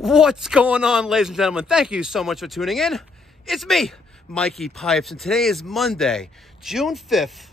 What's going on, ladies and gentlemen? Thank you so much for tuning in. It's me, Mikey Pipes, and today is Monday, June 5th,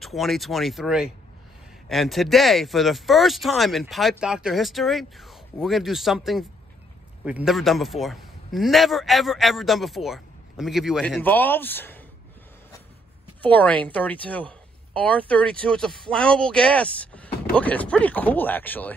2023. And today, for the first time in Pipe Doctor history, we're gonna do something we've never done before. Never, ever, ever done before. Let me give you a It hint. involves 4AIM 32. R32, it's a flammable gas. Look, it's pretty cool actually.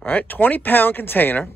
All right, 20 pound container.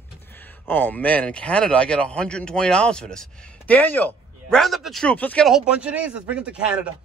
Oh man, in Canada, I get $120 for this. Daniel, round up the troops. Let's get a whole bunch of these. Let's bring them to Canada.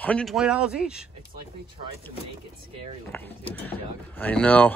$120 each. It's like they tried to make it scary looking too, jug. I know,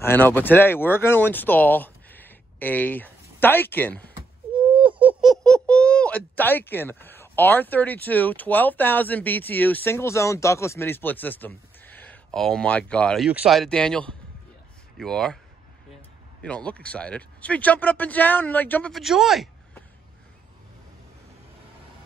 I know. But today we're going to install a Daikin. Ooh, a Daikin R32 12,000 BTU single zone ductless mini split system. Oh my God. Are you excited, Daniel? Yes. You are? Yeah. You don't look excited. You should be jumping up and down and like jumping for joy.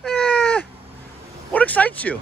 Eh, what excites you?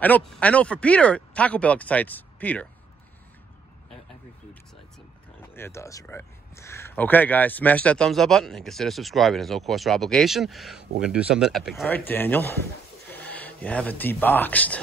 I know, I know for Peter, Taco Bell excites Peter. Every food excites him, kind of. Yeah, It does, right. Okay, guys, smash that thumbs up button and consider subscribing. There's no cost or obligation. We're going to do something epic. All right, Daniel. You have it deboxed.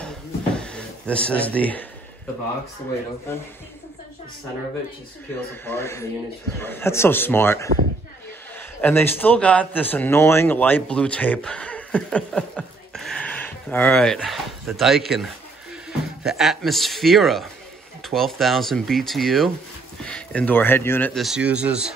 This is the. The box, the way it opened, the center of it just peels apart and the unit's just right. That's so smart. And they still got this annoying light blue tape. All right, the Daikin, the Atmosphera, 12,000 BTU indoor head unit. This uses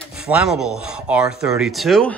flammable R32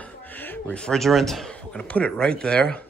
refrigerant. We're gonna put it right there.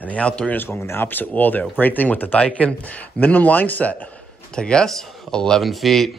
And the outdoor unit is going on the opposite wall there. Great thing with the Daikin, minimum line set. Take a guess, 11 feet.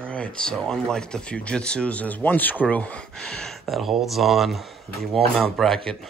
All right, so unlike the Fujitsu's, there's one screw that holds on the wall mount bracket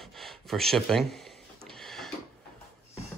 for shipping.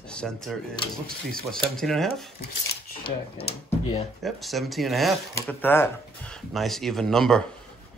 Center is, looks to be, what, 17 and a half? Checking. Yeah. Yep, 17 and a half. Look at that. Nice even number.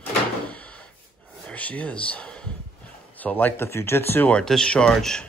There she is. So like the Fujitsu, our discharge,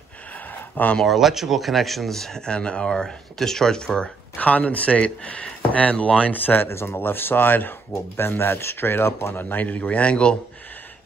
um, our electrical connections and our discharge for condensate and line set is on the left side. We'll bend that straight up on a 90 degree angle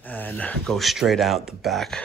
and go straight out the back.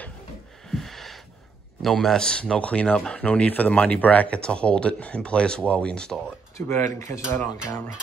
No mess, no cleanup, no need for the mighty bracket to hold it in place while we install it. Too bad I didn't catch that on camera.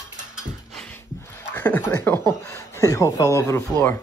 they, all, they all fell over the floor.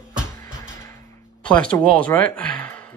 Plaster walls, right?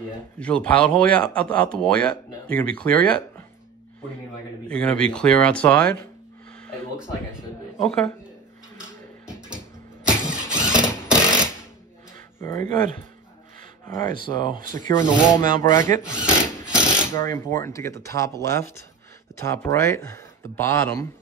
Yeah. You drill the pilot hole yet, out, the, out the wall yet? No. You're gonna be clear yet? What do you mean am I gonna be? You're gonna be clear outside? It looks like I should be. Okay. Very good. All right, so securing the wall mount bracket. Very important to get the top left, the top right, the bottom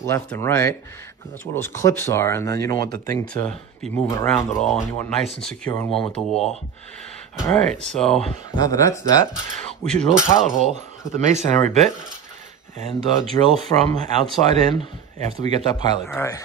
left and right, because that's where those clips are. And then you don't want the thing to be moving around at all, and you want nice and secure in one with the wall. All right, so now that that's that, we should drill a pilot hole with the masonry bit and uh, drill from outside in after we get that pilot. All right.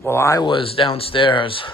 Well, I was downstairs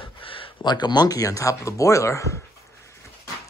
like a monkey on top of the boiler.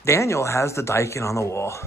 Daniel has the Daikin on the wall.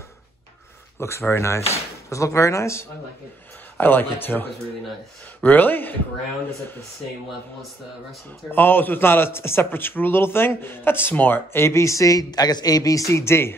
Looks very nice. Does it look very nice? I like it. I like it too. was really nice. Really? The ground is at the same level as the rest of the turbine. Oh, so it's not a, a separate screw little thing? That's smart. A, B, C, I guess A, B, C, D.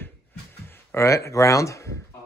All right, ground. Uh,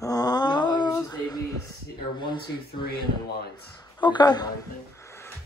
Uh, no, it was just A, B, C, or one, two, three, and then lines. Okay. Like the line thing.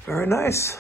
Very nice.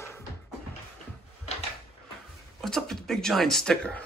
What's up with the big giant sticker?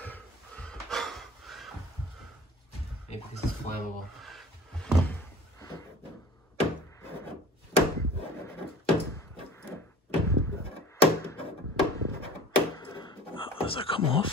Maybe because it's flammable. Does that come off?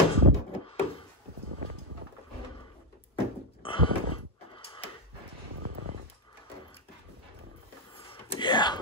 Yeah.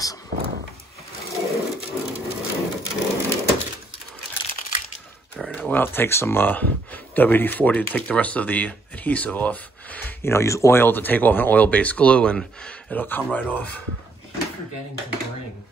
Awesome. Very nice. Well, take some uh, WD-40 to take the rest of the adhesive off. You know, use oil to take off an oil-based glue, and it'll come right off. Forgetting to bring.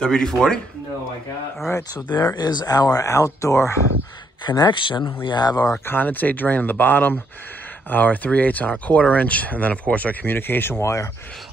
WD-40? No, I got. All right, so there is our outdoor connection. We have our condensate drain in the bottom, our 3 8 and our quarter inch, and then of course our communication wire.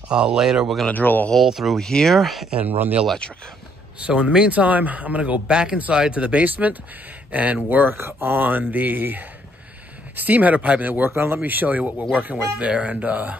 Uh, later, we're gonna drill a hole through here and run the electric. So in the meantime, I'm gonna go back inside to the basement and work on the steam header piping that we're working on. Let me show you what we're working with there. And uh,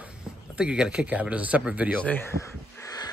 I think you get a kick out of it as a separate video. See?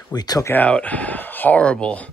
We took out horrible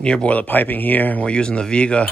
near boiler piping here and we're using the Viega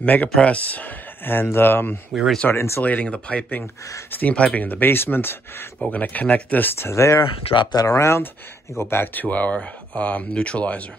MegaPress and um, we already started insulating the piping, steam piping in the basement, but we're gonna connect this to there, drop that around, and go back to our um, neutralizer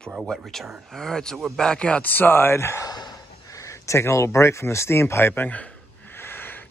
for our wet return. All right, so we're back outside, taking a little break from the steam piping.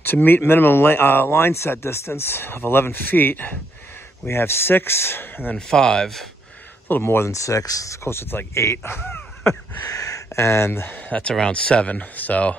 To meet minimum uh, line set distance of 11 feet, we have six and then five, a little more than six, it's closer to like eight. and that's around seven, so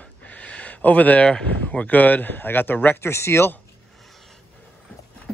over there. We're good. I got the Rectorseal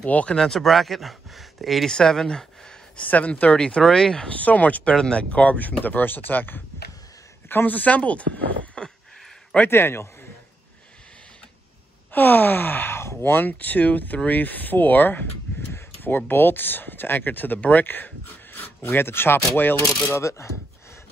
wall condenser bracket, the 87 733. So much better than that garbage from DiversiTech. It comes assembled. right, Daniel? One, two, three, four. Four bolts to anchor to the brick. We had to chop away a little bit of it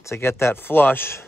to get that flush.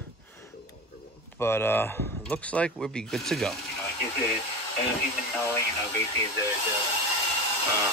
But uh, looks like we'll be good to go. You know, just uh, even though, you know, basically the, the uh,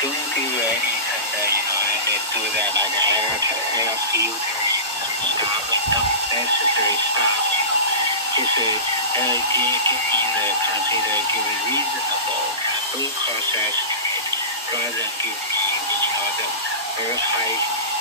don't give any kind of, you know, and do that like stuff, you know. Just uh, uh, give, give me the consider, give a reasonable low cost estimate rather than give me, you know, the very high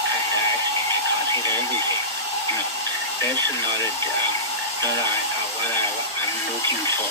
kind of estimate, consider everything, you know that's not, a, uh, not a, what I, am looking for.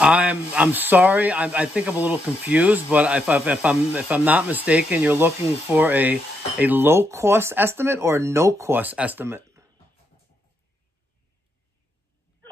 I'm I'm sorry. I, I think I'm a little confused, but if, I, if I'm if I'm not mistaken, you're looking for a a low cost estimate or a no cost estimate.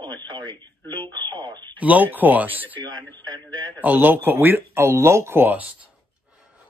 Oh, sorry, low cost. Low cost. Do you understand that? Oh, low cost. We oh low cost.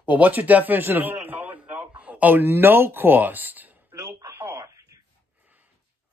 Well, what's your definition of? No, no, no, no cost. Oh, no cost.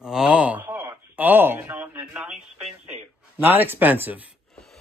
Oh. Cost, oh. You know, non-expensive. Not expensive.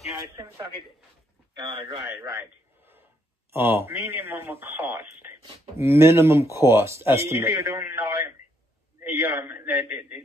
Yeah, it seems like it. Uh, right, right. Oh. Minimum cost. Minimum cost estimate. If you don't know, yeah,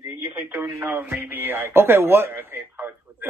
if you don't know, maybe I. okay, what?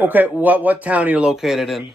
Okay, what what town are you located in?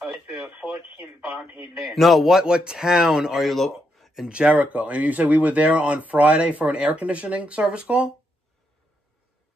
Uh, it's uh, 14 Bounty Lane. No, what what town are you located? In Jericho. And you said we were there on Friday for an air conditioning service call?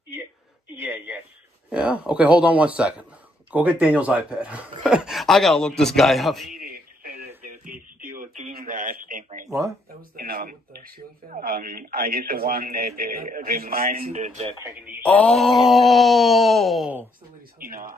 Yeah, yeah, yes. Yeah? Okay, hold on one second. Go get Daniel's iPad. I gotta look this guy up. What? That was the you know, um, I just wanted to remind the technician. Oh! You know,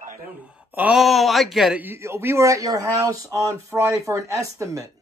oh, I get it. we were at your house on Friday for an estimate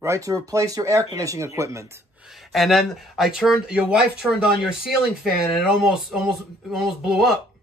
right, to replace your air conditioning equipment. And then I turned, your wife turned on your ceiling fan and it almost, almost, almost blew up.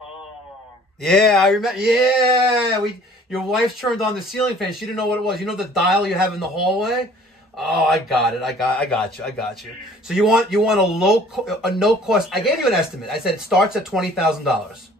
Oh. Yeah, I remember. Yeah, we. Your wife turned on the ceiling fan. She didn't know what it was. You know the dial you have in the hallway. Oh, I got it. I got. I got you. I got you. So you want you want a low, a no cost. I gave you an estimate. I said it starts at twenty thousand dollars.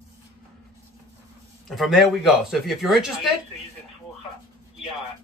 And from there we go. So if, if you're interested, yeah,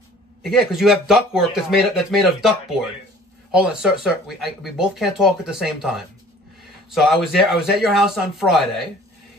yeah, because you have ductwork that's made of, that's made of duct board. Hold on, sir, sir. We I, we both can't talk at the same time. So I was there. I was at your house on Friday.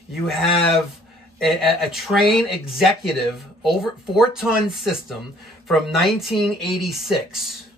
You have a, a, Trane executive over four ton system from 1986,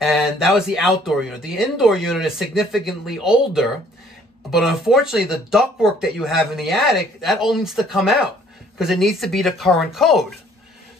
and that was the outdoor unit. The indoor unit is significantly older, but unfortunately, the ductwork that you have in the attic that all needs to come out because it needs to be the current code.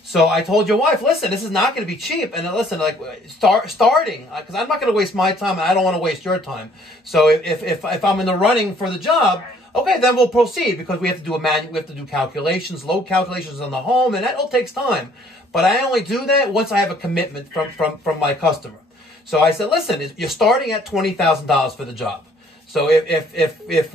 So I told your wife, listen, this is not going to be cheap. And listen, like start starting because uh, I'm not going to waste my time and I don't want to waste your time. So if, if if I'm in the running for the job, okay, then we'll proceed because we have to do a manual, we have to do calculations, load calculations on the home, and that all takes time. But I only do that once I have a commitment from from from my customer. So I said, listen, you're starting at twenty thousand dollars for the job. So if, if, if, if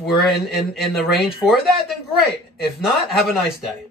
we're in, in, in the range for that, then great. If not, have a nice day.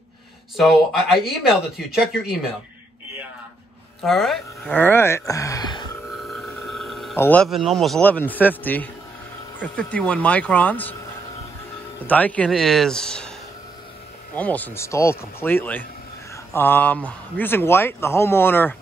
So I, I emailed it to you. Check your email. Yeah. All right. All right. 11, almost 1150. We're at 51 microns. The Daikin is almost installed completely. Um, I'm using white. The homeowner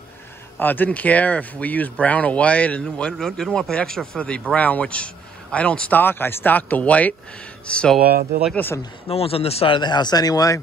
uh, didn't care if we used brown or white and didn't want to pay extra for the brown, which I don't stock. I stock the white. So uh, they're like, listen, no one's on this side of the house anyway.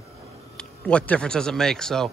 What difference does it make? So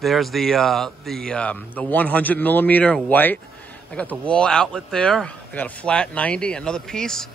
there's the uh, the um, the 100 millimeter white. I got the wall outlet there. I got a flat 90, another piece,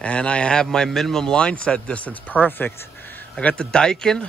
and I have my minimum line set distance. Perfect. I got the Daikin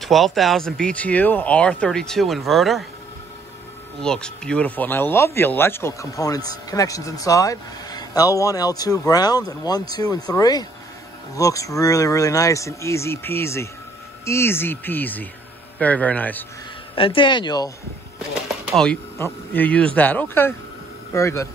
12,000 BTU R32 inverter. Looks beautiful, and I love the electrical components connections inside. L1, L2 ground, and 1, 2, and 3. Looks really, really nice and easy peasy. Easy peasy. Very, very nice. And Daniel, oh, you, oh, you use that. Okay. Very good.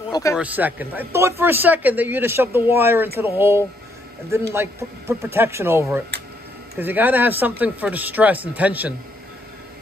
Okay. For a second. I thought for a second that you'd have shoved the wire into the hole and didn't like put protection over it. Because you got to have something for the stress and tension,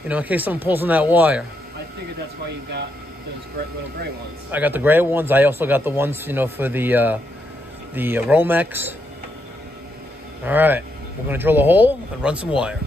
you know, in case someone pulls on that wire. I figured that's why you got those gray, little gray ones. I got the gray ones. I also got the ones, you know, for the uh, the uh, Romex. All right, we're going to drill a hole and run some wire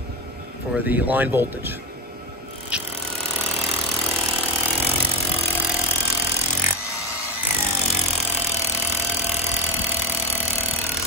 for the line voltage.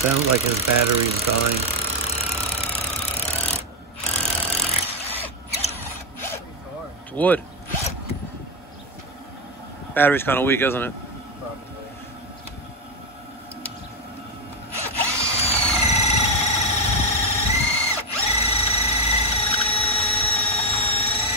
Sounds like his battery is dying. It's wood. Battery's kind of weak, isn't it? Probably.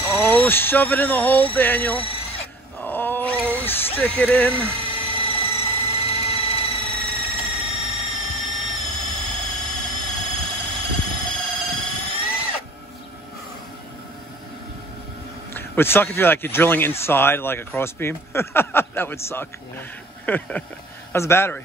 Oh, shove it in the hole, Daniel. Oh, stick it in. Would suck if you're like you're drilling inside like a crossbeam. that would suck. Yeah. How's the battery?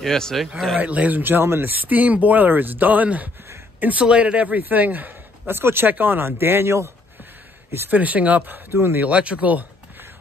Yeah, see? All right, ladies and gentlemen, the steam boiler is done. Insulated everything. Let's go check on on Daniel. He's finishing up doing the electrical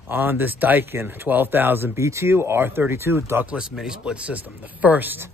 on this Daikin 12,000 BTU R32 ductless mini split system. The first,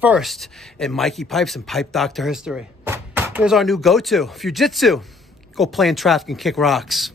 first in Mikey Pipes and Pipe Doctor history. Here's our new go-to, Fujitsu go play in traffic and kick rocks.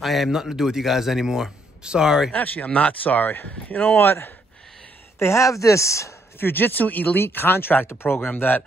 I have nothing to do with you guys anymore. Sorry. Actually, I'm not sorry. You know what? They have this Fujitsu Elite Contractor program that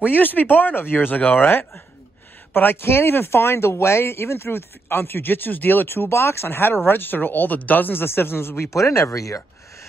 we used to be part of years ago, right? But I can't even find the way, even through on Fujitsu's dealer toolbox, on how to register to all the dozens of systems we put in every year.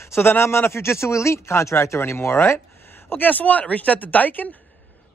So then I'm not a Fujitsu Elite contractor anymore, right? Well, guess what? I reached out to Daikin.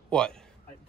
What?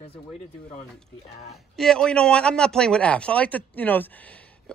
There's a way to do it on the app. Yeah, well, you know what? I'm not playing with apps. I like to, you know,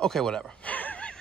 okay, whatever.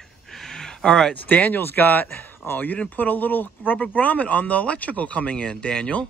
All right, Daniel's got, oh, you didn't put a little rubber grommet on the electrical coming in, Daniel.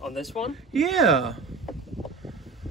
On this one? Yeah.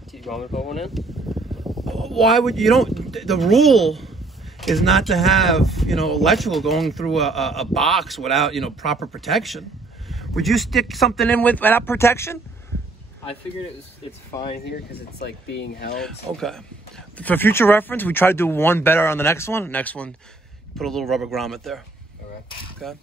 Do you want me to put one in? Why would you don't, the rule is not to have, you know, electrical going through a, a, a box without, you know, proper protection. Would you stick something in with, without protection? I figured it was it's fine here because it's like being held. Okay. For future reference, we try to do one better on the next one. Next one, put a little rubber grommet there. Okay. Okay.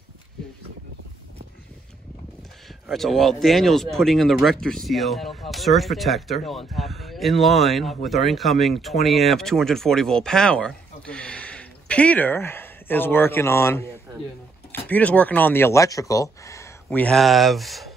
All right, so while Daniel's putting in the Rectorseal surge protector in line with our incoming 20 amp, 240 volt power, Peter is working on. Peter's working on the electrical. We have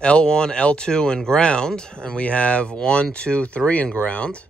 L1, L2 in ground, and we have one, two, three in ground.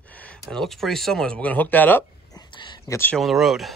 And it looks pretty similar. So we're going to hook that up and get the show on the road.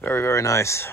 Very, very nice.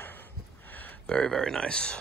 Very, very nice.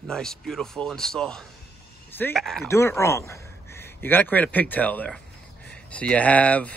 Nice, beautiful install. See, you're doing it wrong. You got to create a pigtail there. So you have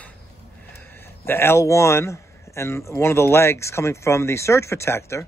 the L1 and one of the legs coming from the surge protector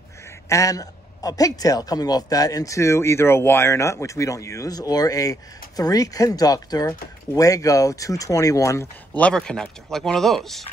and a pigtail coming off that into either a wire nut, which we don't use, or a three conductor Wago 221 lever connector, like one of those.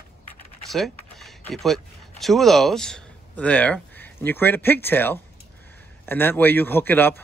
See? You put two of those there, and you create a pigtail, and that way you hook it up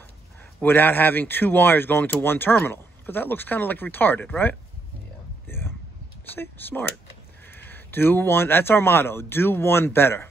without having two wires going to one terminal. Because that looks kind of like retarded, right? Yeah. Yeah. See? Smart. Do one, that's our motto. Do one better.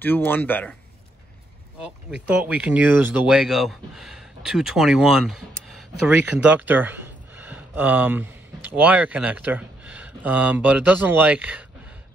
Do one better. Well, we thought we can use the Wago 221 three conductor um, wire connector, um, but it doesn't like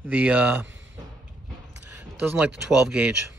the uh, doesn't like the 12 gauge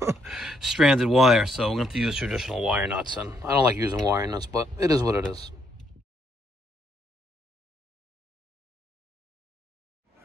stranded wire. So we're gonna have to use traditional wire nuts, and I don't like using wire nuts, but it is what it is.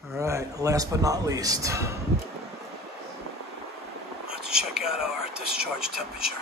All right, last but not least, let's check out discharge temperature.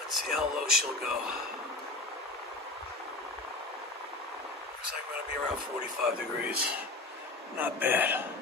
Let's see how low she'll go. Looks like we're gonna be around 45 degrees. Not bad.